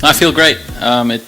I feel great. Um, it,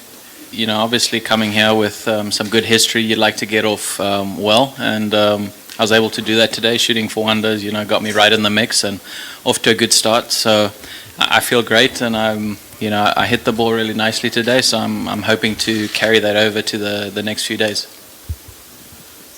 you know, obviously coming here with um, some good history, you'd like to get off um, well, and um, I was able to do that today. Shooting four unders, you know, got me right in the mix and off to a good start. So I feel great, and I'm, you know, I hit the ball really nicely today. So I'm, I'm hoping to carry that over to the the next few days.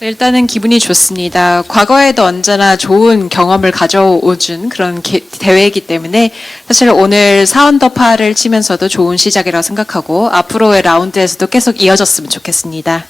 일단은 기분이 좋습니다. 과거에도 언제나 좋은 경험을 가져오준 그런 게- 대회이기 때문에 사실 오늘 4언더파를 치면서도 좋은 시작이라고 생각하고 앞으로의 라운드에서도 계속 이어졌으면 좋겠습니다.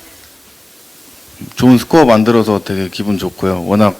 좋은 스코어 만들어서 되게 기분 좋고요. 워낙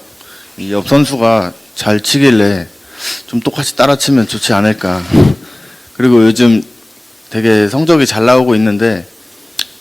이 옆 선수가 잘 치길래 좀 똑같이 따라 치면 좋지 않을까. 그리고 요즘 되게 성적이 잘 나오고 있는데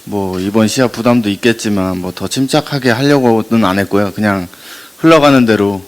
뭐 이번 시합 부담도 있겠지만 뭐 더 침착하게 하려고는 안 했고요. 그냥 흘러가는 대로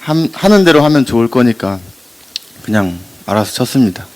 함- 하는 대로 하면 좋을 거니까 그냥 알아서 쳤습니다.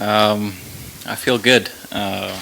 Um, I feel good. Uh,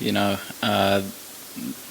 you know, uh,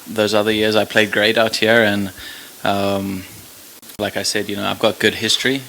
those other years I played great out here, and um, like I said, you know, I've got good history,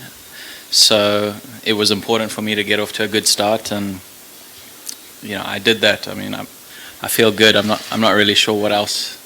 so it was important for me to get off to a good start, and you know, I did that. I mean, I, I feel good. I'm not, I'm not really sure what else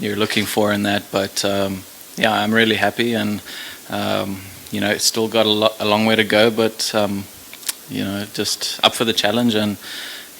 you're looking for in that, but um, yeah, I'm really happy, and um, you know, it's still got a, lo- a long way to go, but. Um, you know, just up for the challenge and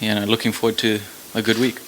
you know, looking forward to a good week.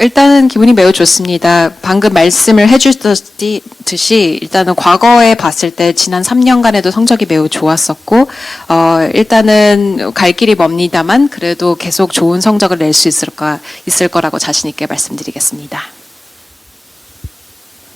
일단은 기분이 매우 좋습니다. 방금 말씀을 해주셨듯이 일단은 과거에 봤을 때 지난 3년간에도 성적이 매우 좋았었고 어, 일단은 갈 길이 멉니다만 그래도 계속 좋은 성적을 낼 수 있을 거 있을 거라고 자신 있게 말씀드리겠습니다.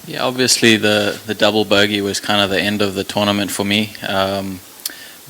Yeah, obviously the the double bogey was kind of the end of the tournament for me, um,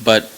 but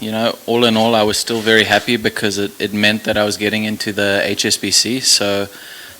you know, all in all, I was still very happy because it, it meant that I was getting into the HSBC. So,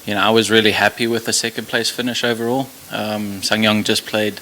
you know, I was really happy with the second place finish overall. Um, Sang Young just played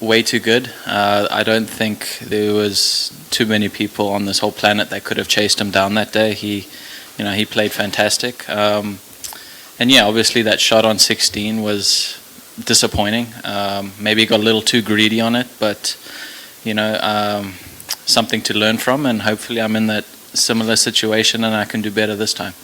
way too good. Uh, I don't think there was too many people on this whole planet that could have chased him down that day. He, you know, he played fantastic. Um, and yeah, obviously that shot on 16 was disappointing. Um, maybe got a little too greedy on it, but you know, um, something to learn from, and hopefully I'm in that similar situation and I can do better this time.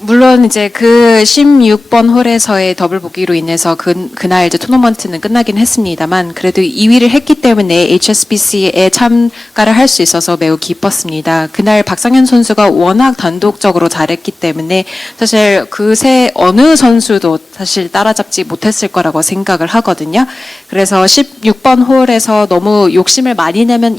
물론 이제 그 16번 홀에서의 더블 보기로 인해서 그, 그날 이제 토너먼트는 끝나긴 했습니다만 그래도 2위를 했기 때문에 HSBC에 참가를 할 수 있어서 매우 기뻤습니다. 그날 박상현 선수가 워낙 단독적으로 잘했기 때문에 사실 그새 어느 선수도 사실 따라잡지 못했을 거라고 생각을 하거든요. 그래서 16번 홀에서 너무 욕심을 많이 내면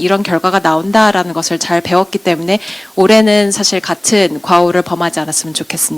이런 결과가 나온다라는 것을 잘 배웠기 때문에 올해는 사실 같은 과오를 범하지 않았으면 좋겠습니다.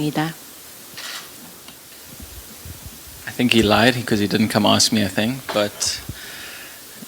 I think he lied because he didn't come ask me a thing, but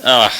uh,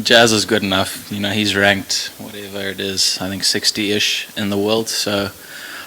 Jazz is good enough. You know, he's ranked whatever it is, I think 60-ish in the world, so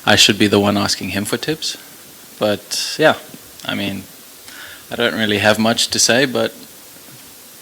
I should be the one asking him for tips. But yeah, I mean, I don't really have much to say, but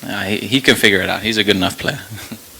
uh, he, he can figure it out. He's a good enough player.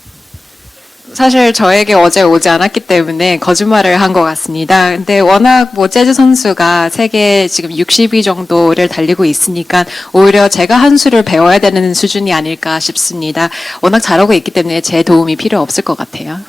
사실 저에게 어제 오지 않았기 때문에 거짓말을 한 것 같습니다. 근데 워낙 뭐 재즈 선수가 세계 지금 60위 정도를 달리고 있으니까 오히려 제가 한 수를 배워야 되는 수준이 아닐까 싶습니다. 워낙 잘하고 있기 때문에 제 도움이 필요 없을 것 같아요.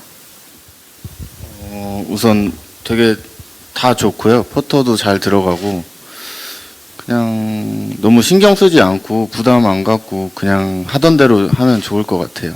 어, 우선 되게 다 좋고요. 포터도 잘 들어가고 그냥 너무 신경 쓰지 않고 부담 안 갖고 그냥 하던 대로 하면 좋을 것 같아요.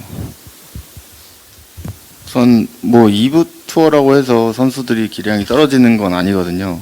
우선 뭐 2부 투어라고 해서 선수들이 기량이 떨어지는 건 아니거든요.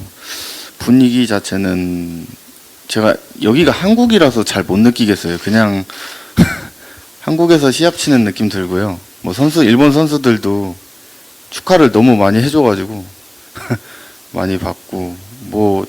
분위기 자체는 제가 여기가 한국이라서 잘 못 느끼겠어요. 그냥 한국에서 시합 치는 느낌 들고요. 뭐 선수 일본 선수들도 축하를 너무 많이 해줘가지고 많이 받고 뭐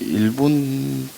일본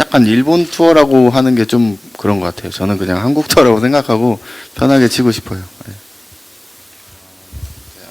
약간 일본 투어라고 하는 게 좀 그런 것 같아요. 저는 그냥 한국 투어라고 생각하고 편하게 치고 싶어요. 네.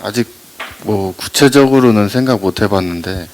아직 뭐 구체적으로는 생각 못 해봤는데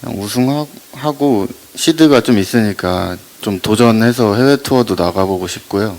그냥 우승하고 시드가 좀 있으니까 좀 도전해서 해외 투어도 나가보고 싶고요.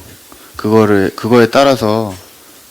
그거를 그거에 따라서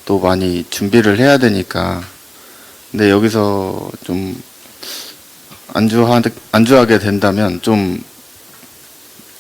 또 많이 준비를 해야 되니까 근데 여기서 좀 안주하 안주하게 된다면 좀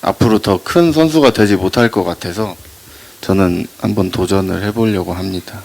앞으로 더 큰 선수가 되지 못할 것 같아서 저는 한번 도전을 해보려고 합니다.